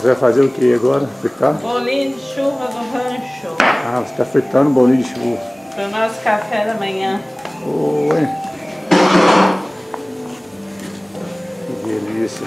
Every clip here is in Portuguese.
Você vai fazer o que agora? Fritar? Bolinho de chuva do rancho. Ah, você está fritando bolinho de chuva. Para o nosso café da manhã. Oi. Que delícia.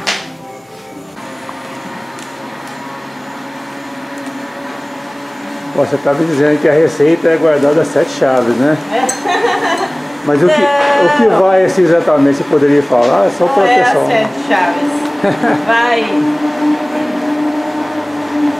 Bom, você estava dizendo que a receita é guardada sete chaves, né? Mas o que, o que vai exatamente? Você poderia falar? Só para o é pessoal. as sete chaves. Vai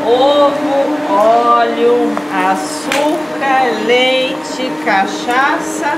ovo, óleo, açúcar, leite, cachaça,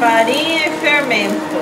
farinha e fermento.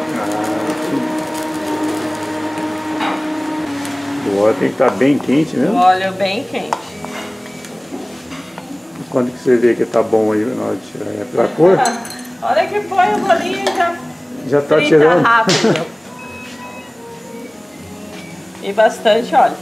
O óleo tem que estar bem quente O mesmo. óleo bem quente. Quando que você vê que tá bom aí na hora de tirar? É pela cor? A hora que põe o bolinho já Já tá tirando. rápido. E bastante óleo.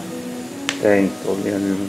Tem, tô vendo.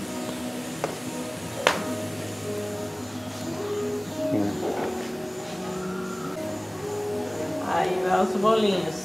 Aí vai os bolinhos.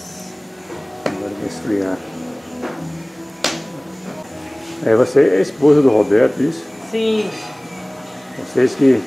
Agora vai esfriar. É, você é a esposa do Roberto, isso? Sim. Vocês que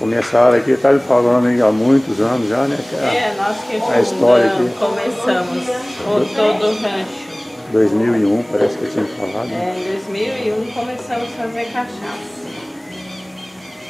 começaram aqui, tá me falando aí há muitos anos já, né? É É, nós que a história aqui. começamos o todo rancho. 2001, parece que eu tinha falado. né? É, em 2001 começamos a fazer cachaça.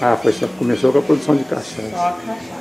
Ah, foi só começou com a produção de cachaça. Só cachaça.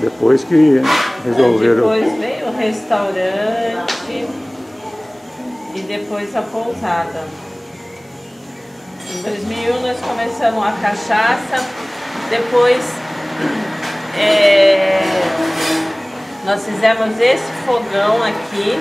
Depois que resolveram. Depois veio o restaurante e depois a pousada. Em 2001 nós começamos a cachaça, depois é, nós fizemos esse fogão aqui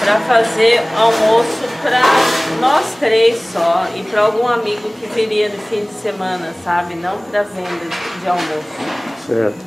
para fazer almoço para nós três só e para algum amigo que viria no fim de semana, sabe? Não para venda de- almoço. Certo.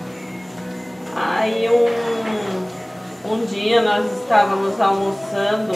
Aí um, um dia nós estávamos almoçando,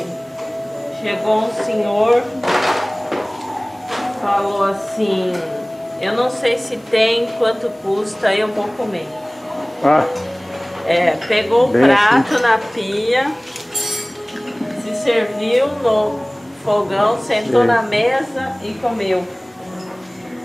chegou um senhor, falou assim, eu não sei se tem, quanto custa, eu vou comer. Ah, É, pegou o Bem prato na pia, serviu no fogão, sentou Sim. na mesa e comeu.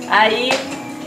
Aí,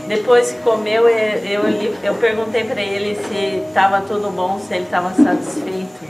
depois que comeu, eu, eu, eu perguntei para ele se estava tudo bom, se ele estava satisfeito.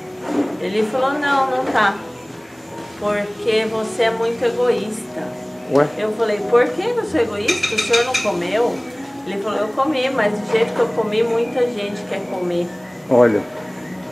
Ele falou, não, não tá. Porque você é muito egoísta. ué? Eu falei, por que eu sou egoísta? O senhor não comeu? Ele falou, eu comi, mas do jeito que eu comi, muita gente quer comer Olha,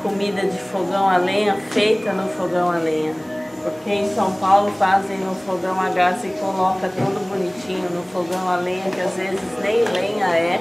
comida de fogão a lenha feita no fogão a lenha. Porque em São Paulo fazem no fogão a gás e coloca tudo bonitinho no fogão a lenha, que às vezes nem lenha é.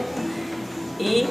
E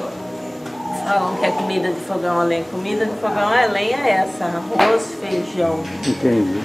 falam que é comida de fogão a lenha. Comida de fogão a lenha é essa, arroz, feijão. entendi.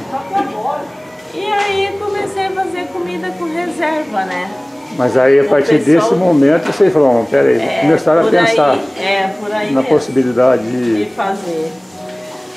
E aí comecei a fazer comida com reserva, né? Mas aí a partir desse momento vocês falaram, peraí, É, começaram a pensar Aí, é, na mesmo. possibilidade de de. fazer.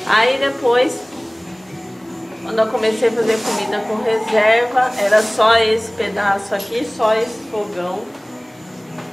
Aí depois, quando eu comecei a fazer comida com reserva, era só esse pedaço aqui, só esse fogão.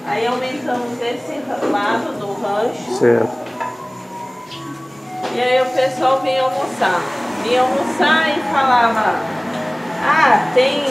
Aí aumentamos esse lado do rancho Certo. e aí o pessoal vinha almoçar. Vinha almoçar e falava, ah, tem,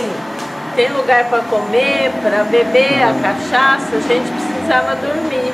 tem lugar para comer, para beber a cachaça, a gente precisava dormir.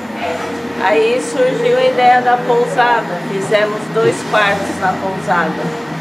Aí surgiu a ideia da pousada, fizemos dois quartos na pousada.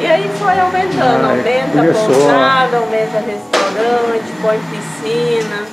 E aí foi aumentando, aumenta a começou. pousada, aumenta restaurante, põe piscina.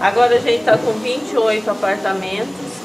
Agora a gente está com 28 apartamentos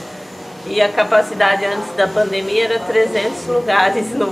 e a capacidade antes da pandemia era 300 lugares no,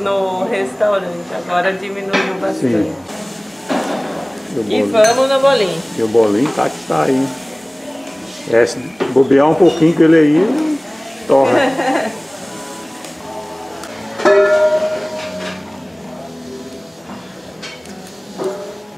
no restaurante. Agora diminuiu bastante. Sim. E vamos no bolinho. e o bolinho tá que tá aí. É, se bobear um pouquinho com ele aí, torra.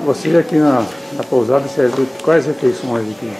Você aqui na, na pousada serviu quais refeições aqui?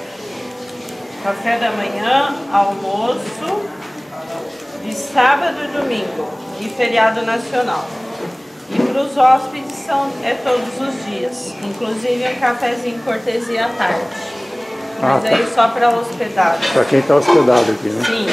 Café da manhã, almoço, de sábado e domingo e feriado nacional. E para os hóspedes são, é todos os dias, inclusive um cafezinho cortesia à tarde. Ah, Mas ah, tá. aí só para hospedados. Para quem está hospedado aqui, né? Sim.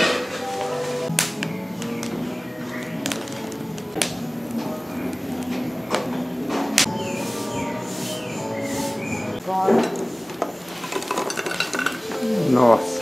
Nossa,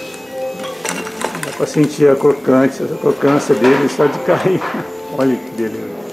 dá para sentir a crocância, a crocância dele só de cair. Olha que beleza.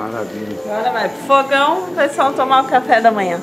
Maravilha. Agora vai pro fogão, o pessoal tomar o café da manhã.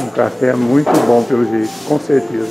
Um café muito bom pelo jeito, com certeza.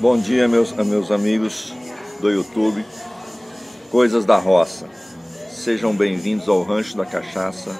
Bom dia, meus, meus amigos do YouTube, Coisas da Roça. Sejam bem-vindos ao Rancho da Cachaça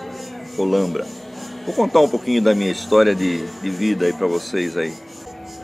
Olambra. Vou contar um pouquinho da minha história de, de vida aí para vocês aí.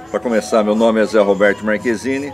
Para começar, meu nome é Zé Roberto Marquezine.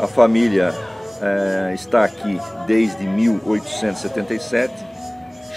A família é, está aqui desde 1877.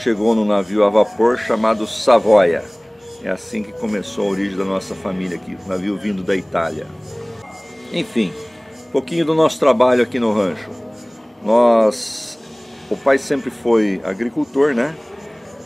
Chegou no navio a vapor chamado Savoia. É assim que começou a origem da nossa família aqui, navio vindo da Itália. Enfim, um pouquinho do nosso trabalho aqui no rancho. Nós, o pai sempre foi agricultor, né?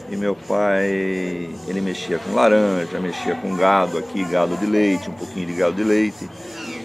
E meu pai, ele mexia com laranja, mexia com gado aqui, gado de leite, um pouquinho de gado de leite.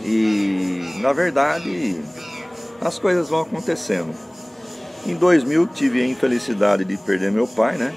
E, na verdade, as coisas vão acontecendo. Em 2000 tive a infelicidade de perder meu pai, né?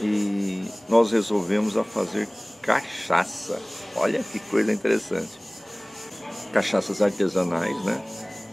E nós resolvemos a fazer cachaça. Olha que coisa interessante cachaças artesanais, né?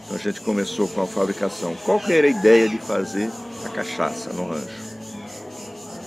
Então a gente começou com a fabricação. Qual que era a ideia de fazer a cachaça no rancho?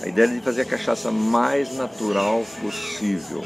A ideia de fazer a cachaça mais natural possível.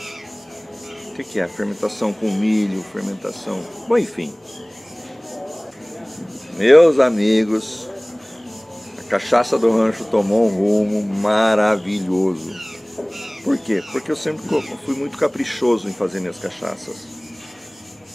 O que, que é? Fermentação com milho, fermentação. Bom, enfim. Meus amigos, a cachaça do rancho tomou um rumo maravilhoso. Por quê? Porque eu sempre fui muito caprichoso em fazer minhas cachaças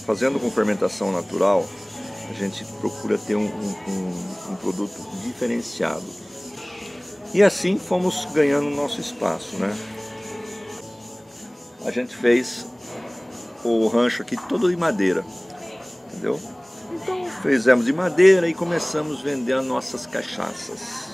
fazendo com fermentação natural, a gente procura ter um, um, um produto diferenciado. E assim fomos ganhando nosso espaço, né? A gente fez o rancho aqui todo de madeira, entendeu? Então fizemos de madeira e começamos a vender as nossas cachaças.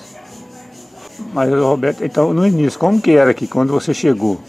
Mas Roberto, então no início, como que era aqui quando você chegou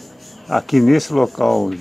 aqui nesse local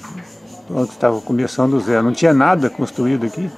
quando estava começando o zero, não tinha nada construído aqui?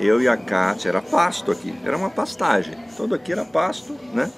Eu e a Kátia, era pasto aqui, era uma pastagem. Todo aqui era pasto, né?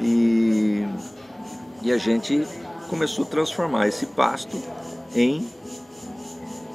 E, e a gente começou a transformar esse pasto em.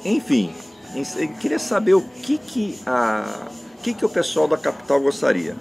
Enfim, em, queria saber o que que, a, o que que o pessoal da capital gostaria.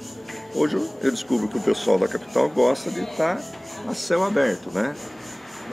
Hoje eu descubro que o pessoal da capital gosta de estar a céu aberto, né?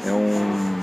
É um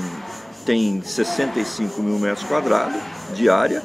tem 65 mil metros quadrados de área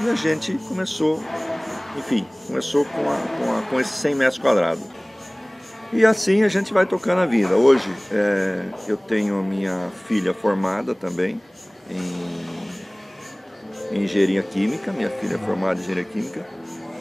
e a gente começou, enfim, começou com, a, com, a, com esses 100 metros quadrados. E assim a gente vai tocando a vida. Hoje é, eu tenho minha filha formada também em, em engenharia química, minha filha é formada em engenharia química,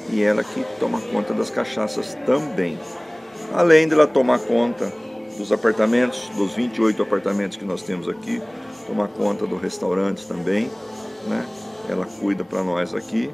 e ela que toma conta das cachaças também. Além de ela tomar conta dos apartamentos, dos 28 apartamentos que nós temos aqui, tomar conta do restaurante também, né? Ela cuida para nós aqui,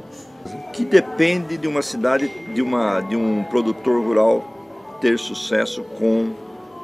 que depende de uma cidade, de, uma, de um produtor rural ter sucesso com,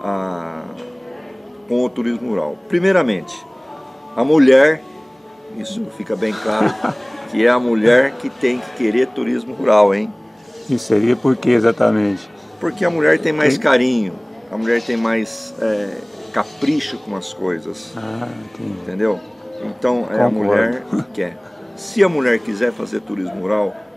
a, com o turismo rural. Primeiramente, a mulher, isso fica bem claro, que é a mulher que tem que querer turismo rural, hein? E seria por que exatamente? Porque a mulher tem mais carinho, a mulher tem mais é, capricho com as coisas. Ah, entendeu? Então é Concordo. a mulher que quer. Se a mulher quiser fazer turismo rural,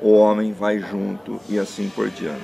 o homem vai junto e assim por diante.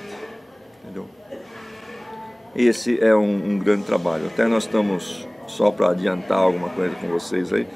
Entendeu? Esse é um, um grande trabalho. Até nós estamos, só para adiantar alguma coisa com vocês aí,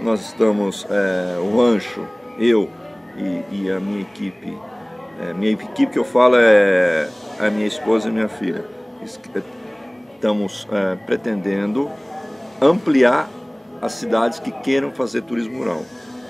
nós estamos, é, o rancho, eu e, e a minha equipe, é, minha equipe que eu falo é a minha esposa e minha filha estamos é, pretendendo ampliar as cidades que queiram fazer turismo rural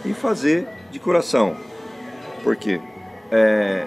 e fazer de coração. Porque é,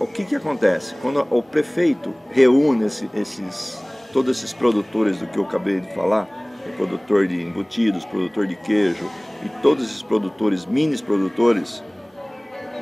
o que, que acontece? Quando o prefeito reúne esse, esses, todos esses produtores do que eu acabei de falar, o produtor de embutidos, produtor de queijo e todos esses produtores, mini produtores,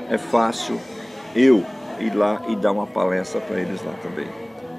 é fácil eu ir lá e dar uma palestra para eles lá também.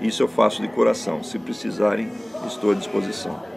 Isso eu faço de coração. Se precisarem, estou à disposição.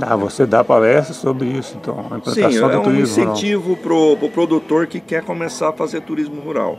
Ah, você dá palestra sobre isso, então, a implantação Sim, é um incentivo para o pro produtor que quer começar a fazer turismo rural.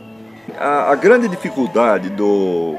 A, a grande dificuldade do,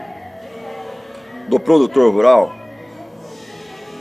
do produtor rural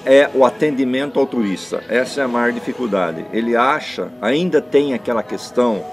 é o atendimento ao turista. Essa é a maior dificuldade. Ele acha, ainda tem aquela questão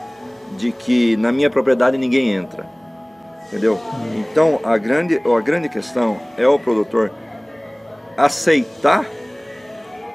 de que na minha propriedade ninguém entra. Entendeu? Então a grande, a grande questão é o produtor aceitar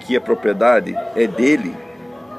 que a propriedade é dele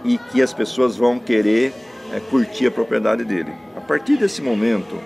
e que as pessoas vão querer é, curtir a propriedade dele. A partir desse momento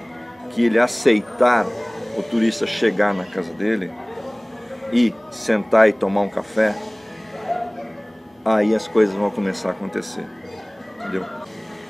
que ele aceitar o turista chegar na casa dele e sentar e tomar um café, aí as coisas vão começar a acontecer. Entendeu?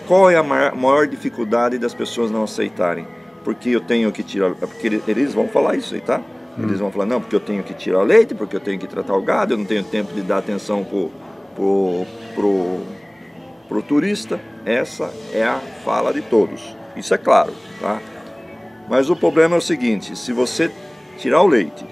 Qual é a maior, dificuldade das pessoas não aceitarem? Porque eu tenho que tirar. Porque eles vão falar isso aí, tá? Eles vão falar, não, porque eu tenho que tirar leite, porque eu tenho que tratar o gado, eu não tenho tempo de dar atenção pro, pro, pro, pro turista. Essa é a fala de todos. Isso é claro, tá? Mas o problema é o seguinte, se você tirar o leite,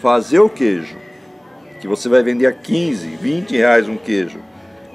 fazer o queijo, que você vai vender a 15, 20 reais um queijo,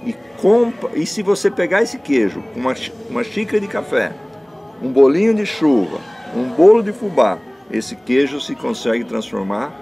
e, compra, e se você pegar esse queijo com uma, uma xícara de café, um bolinho de chuva, um bolo de fubá, esse queijo se consegue transformar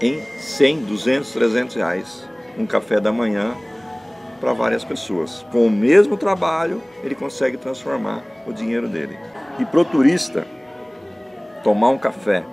em 100, 200, 300 reais. Um café da manhã para várias pessoas. Com o mesmo trabalho, ele consegue transformar o dinheiro dele. E para o turista, tomar um café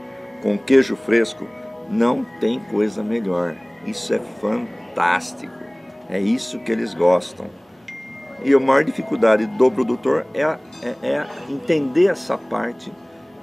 com queijo fresco não tem coisa melhor. Isso é fantástico. É isso que eles gostam. E a maior dificuldade do produtor é, é, é entender essa parte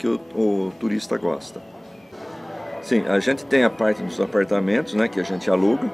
que o, o, turista gosta. Sim, a gente tem a parte dos apartamentos, né, que a gente aluga.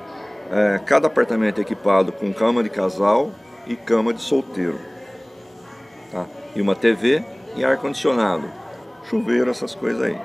É, cada apartamento é equipado com cama de casal e cama de solteiro. Tá? E uma TV e ar-condicionado. Chuveiro, essas coisas aí.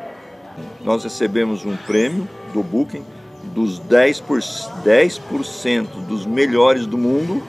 Nós recebemos um prêmio do Booking dos 10%, por, 10 dos melhores do mundo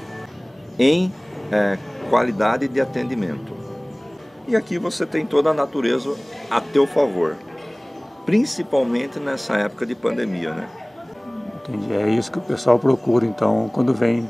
em é, qualidade de atendimento. E aqui você tem toda a natureza a teu favor, principalmente nessa época de pandemia, né? Entendi. É isso que o pessoal procura, então, quando vem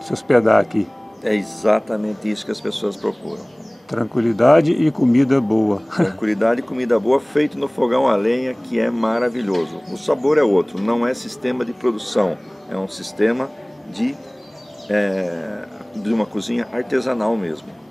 se hospedar aqui. É exatamente isso que as pessoas procuram. Tranquilidade e comida boa. Tranquilidade e comida boa feito no fogão a lenha, que é maravilhoso. O sabor é outro, não é sistema de produção, é um sistema de, é, de uma cozinha artesanal mesmo.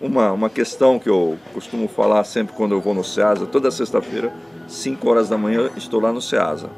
Uma, uma questão que eu costumo falar sempre quando eu vou no Ceasa, toda sexta-feira, 5 horas da manhã, estou lá no Ceasa.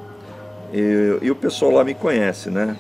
E, e, o pessoal lá me conhece, né?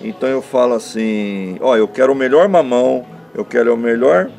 Então eu falo assim: ó, eu quero o melhor mamão, eu quero o melhor,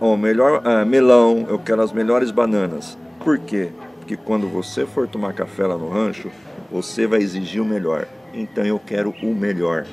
o melhor ah, melão, eu quero as melhores bananas. Por quê? Porque quando você for tomar café lá no rancho, você vai exigir o melhor. Então eu quero o melhor.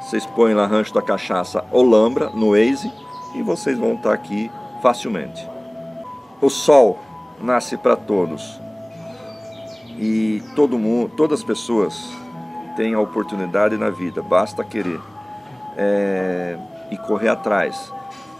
Vocês põem lá rancho da cachaça Olambra no Waze e vocês vão estar aqui facilmente. O sol nasce para todos e todo mundo, todas as pessoas têm a oportunidade na vida, basta querer é, e correr atrás.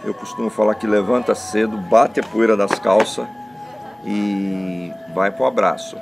Eu costumo falar que levanta cedo, bate a poeira das calças e vai para o abraço.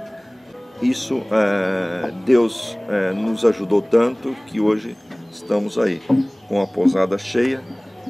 Isso é, Deus é, nos ajudou tanto que hoje estamos aí com a pousada cheia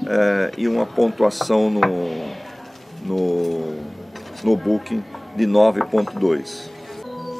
é, e uma pontuação no, no, no Booking de 9.2.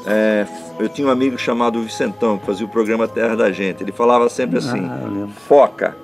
É, eu tinha um amigo chamado Vicentão, que fazia o programa Terra da Gente. Ele falava sempre assim: ah, foca,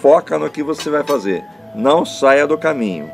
foca no que você vai fazer, não saia do caminho.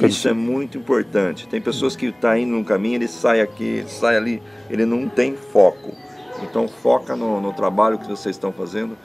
Isso é muito importante. Tem pessoas que estão tá indo no caminho, ele sai aqui, ele sai ali, ele não tem foco. Então foca no, no trabalho que vocês estão fazendo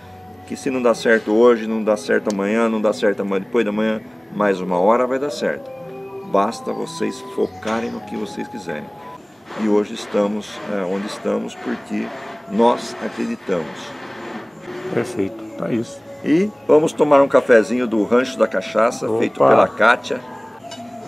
que se não dá certo hoje, não dá certo amanhã, não dá certo amanhã, depois da manhã, mais uma hora vai dar certo. Basta vocês focarem no que vocês quiserem. E hoje estamos é, onde estamos porque nós acreditamos. Perfeito, tá isso. E vamos tomar um cafezinho do Rancho da Cachaça, Opa. feito pela Kátia.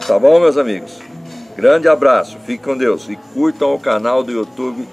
Tá bom, meus amigos? Grande abraço, fique com Deus e curtam o canal do YouTube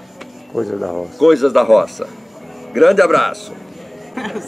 Coisas da Roça. Coisas da Roça. Grande abraço.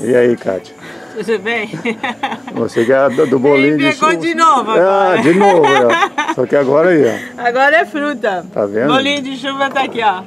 E aí, Kátia? Tudo bem? Você que é do, bolinho Ele pegou de, de novo agora. Ah, de novo, ó. Só que agora aí, ó. Agora é fruta. Tá vendo? Bolinho de chuva tá aqui, ó.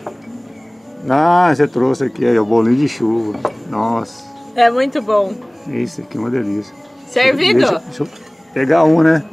Ah, você trouxe aqui aí, o bolinho de chuva. Nossa. É muito bom. Isso aqui é uma delícia. Servido? Deixa, deixa eu pegar um, né?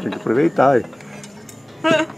Tem que aproveitar aí.